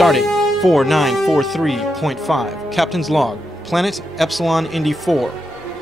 Stardate 4943.5. Captain's Log. Planet Epsilon Indi 4.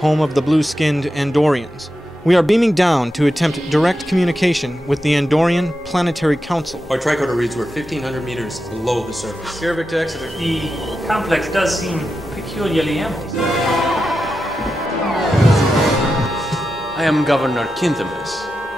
Home of the blue skinned Andorians. We are beaming down to attempt direct communication with the Andorian Planetary Council. Our tricorder reads we're 1,500 meters below the surface. Here, Victor Exeter. The complex does seem peculiarly empty. I am Governor Kinthemus.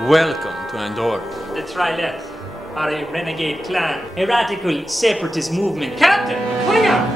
Welcome to Andoria. The Trileth are a renegade clan, a radical separatist movement. Captain, bring up!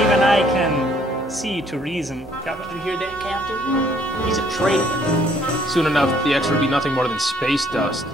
Even I can see to reason. Governor, you hear that, Captain? He's a traitor. Soon enough, the X will be nothing more than space dust.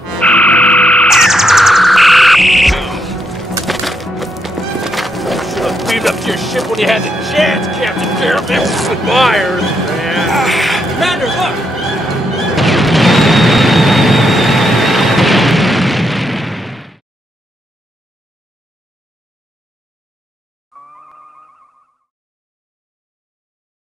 Should have beamed up to your ship when you had the chance, Captain Fairfax. Myers, man. Commander, look!